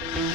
Bye.